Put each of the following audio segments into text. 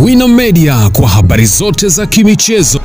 Wino Media kwa habari zote za kimichezo.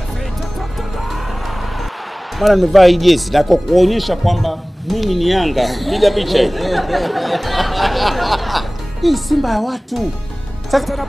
Mara nimevaa hii jezi na kwa kuonyesha kwamba mimi ni Yanga. Piga picha hii. Hii Simba ya watu. Sasa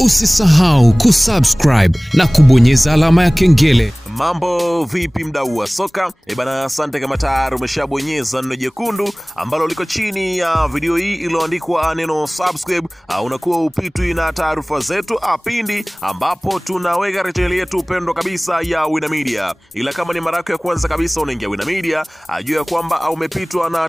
Usisahau kusubscribe na kubonyeza alama ya kengele. Mambo vipi, mdau wa soka? E bana, asante kama tayari umeshabonyeza neno jekundu ambalo liko chini ya video hii iliyoandikwa neno subscribe. Uh, unakuwa upitwi na taarifa zetu apindi ambapo tunaweka chaneli yetu upendwa kabisa ya Wina Media. Ila kama ni mara yako ya kwanza kabisa unaingia Wina Media, ajua ya kwamba umepitwa na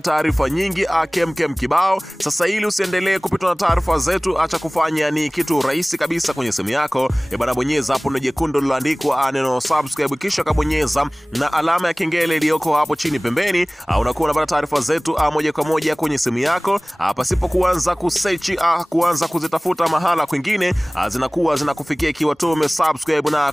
taarifa nyingi akemkem kibao. Sasa ili usiendelee kupitwa na taarifa zetu, acha kufanya ni kitu rahisi kabisa kwenye simu yako. E bana, bonyeza hapo neno jekundu lililoandikwa neno subscribe kisha kabonyeza na alama ya kengele iliyoko hapo chini pembeni. Unakuwa unapata taarifa zetu uh, moja kwa moja kwenye simu yako uh, pasipo kuanza kusearch uh, kuanza kuzitafuta mahala kwingine zinakuwa zinakufikia ikiwa tu umesubscribe na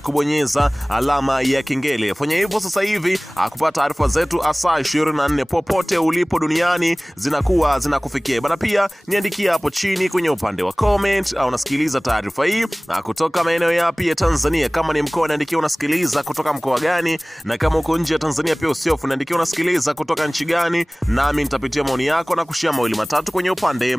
kubonyeza alama ya kengele. Fanya hivyo sasa hivi kupata taarifa zetu saa 24 popote ulipo duniani zinakuwa zinakufikia bana. Pia niandikia hapo chini kwenye upande wa comment unasikiliza taarifa hii kutoka maeneo yapi ya Tanzania. Kama ni mkoa, niandikia unasikiliza kutoka mkoa gani, na kama uko nje ya Tanzania pia usiofu, niandikia unasikiliza kutoka nchi gani, nami nitapitia maoni yako na kushia mawili matatu kwenye upande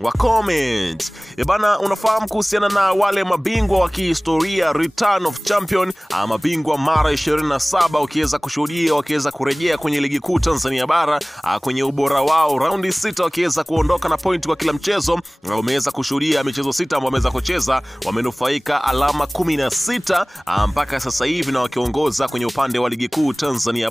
wa comment. Ebana, bana, unafahamu kuhusiana na wale mabingwa wa kihistoria return of champion, ama mabingwa mara 27 ukiweza kushuhudia wakiweza kurejea kwenye ligi kuu Tanzania bara kwenye ubora wao, raundi sita wakiweza kuondoka na point kwa kila mchezo. Umeweza kushuhudia michezo sita ambao wameweza kucheza, wamenufaika alama 16 ah, mpaka sasa hivi na wakiongoza kwenye upande wa ligi kuu Tanzania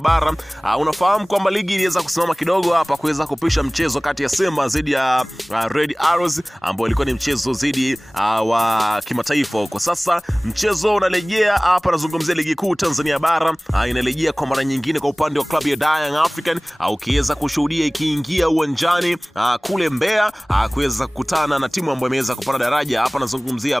bara. Uh, unafahamu kwamba ligi iliweza kusimama kidogo hapa kuweza kupisha mchezo kati ya Simba dhidi ya uh, Red Arrows ambao ilikuwa ni mchezo dhidi uh, wa kimataifa huko. Sasa mchezo unarejea hapa, nazungumzia ligi kuu Tanzania bara uh, inarejea kwa mara nyingine kwa upande wa klabu ya Young African uh, ukiweza kushuhudia ikiingia uwanjani uh, kule Mbeya uh, kuweza kukutana na timu ambayo imeweza kupanda daraja hapa, nazungumzia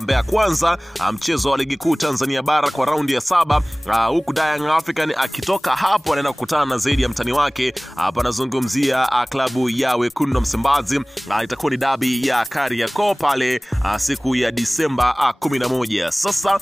Mbeya Kwanza uh, mchezo wa ligi kuu Tanzania bara kwa raundi ya saba uh, huku Young African akitoka hapo anaenda kukutana na zaidi ya mtani wake hapa, anazungumzia uh, klabu ya wekundu Msimbazi. Uh, itakuwa ni dabi ya Kariakoo pale uh, siku ya Disemba uh, 11. Sasa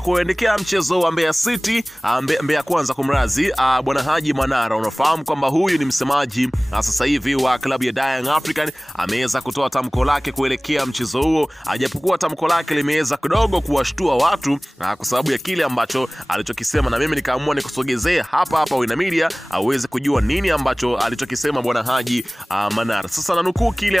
kuendekea mchezo wa Mbeya City Mbe, Mbeya Kwanza kumrazi bwana Haji Manara, unafahamu kwamba huyu ni msemaji sasa hivi wa klabu ya Young African, ameweza kutoa tamko lake kuelekea mchezo huo, ajapokuwa tamko lake limeweza kidogo kuwashtua watu kwa sababu ya kile ambacho alichokisema, na mimi nikaamua nikusogezee hapa hapa Wina Media aweze kujua nini ambacho alichokisema bwana Haji uh, Manara. Sasa nanukuu kile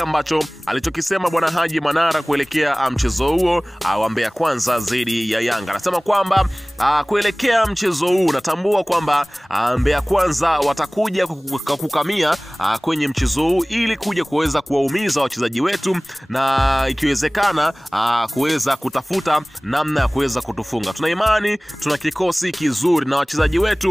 ambacho alichokisema bwana Haji Manara kuelekea mchezo huo uh, wa Mbeya Kwanza dhidi ya Yanga. Anasema kwamba uh, kuelekea mchezo huu natambua kwamba uh, Mbeya Kwanza watakuja kukamia uh, kwenye mchezo huu ili kuja kuweza kuwaumiza wachezaji wetu na ikiwezekana uh, kuweza kutafuta namna ya kuweza kutufunga. Tuna imani tuna kikosi kizuri na wachezaji wetu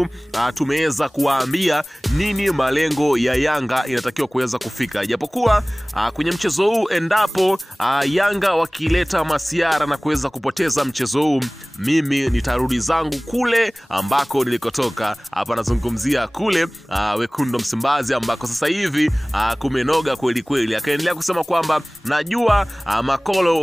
uh, tumeweza kuwaambia nini malengo ya Yanga inatakiwa kuweza kufika, japokuwa uh, kwenye mchezo huu endapo uh, Yanga wakileta masiara na kuweza kupoteza mchezo huu, mimi nitarudi zangu kule ambako nilikotoka. Hapa nazungumzia kule uh, wekundu Msimbazi ambako sasa hivi uh, kumenoga kweli kweli. Akaendelea kusema kwamba najua uh, makolo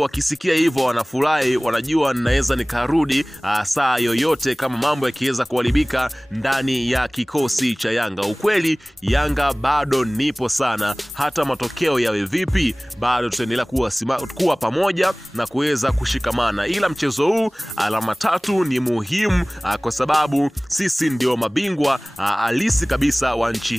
wakisikia hivyo wanafurahi, wanajua ninaweza nikarudi uh, saa yoyote kama mambo yakiweza kuharibika ndani ya kikosi cha Yanga. Ukweli Yanga bado nipo sana, hata matokeo yawe vipi, bado tutaendelea kuwa, kuwa pamoja na kuweza kushikamana, ila mchezo huu alama tatu ni muhimu a, kwa sababu sisi ndio mabingwa halisi uh, kabisa wa nchi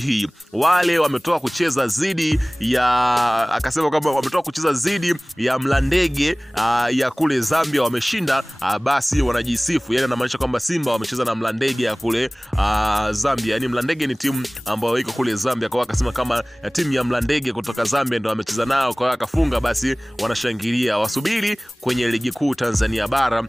hii. Wale wametoka kucheza zidi ya akasema kwamba wametoka kucheza zidi ya Mlandege uh, ya kule Zambia wameshinda, basi wanajisifu, yani anamaanisha kwamba Simba wamecheza na Mlandege ya kule uh, Zambia. Yani Mlandege ni timu ambayo iko kule Zambia, kwa akasema kama ya timu ya Mlandege kutoka Zambia ndo amecheza nao, kwa akafunga, basi wanashangilia. Wasubiri kwenye ligi kuu Tanzania bara,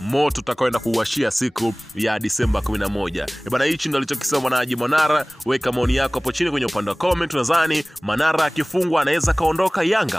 moto utakaoenda kuuashia siku ya Disemba 11. E bana, hichi ndo alichokisema bwana Haji Manara. Weka maoni yako hapo chini kwenye upande wa comment. Unadhani Manara akifungwa anaweza kaondoka Yanga?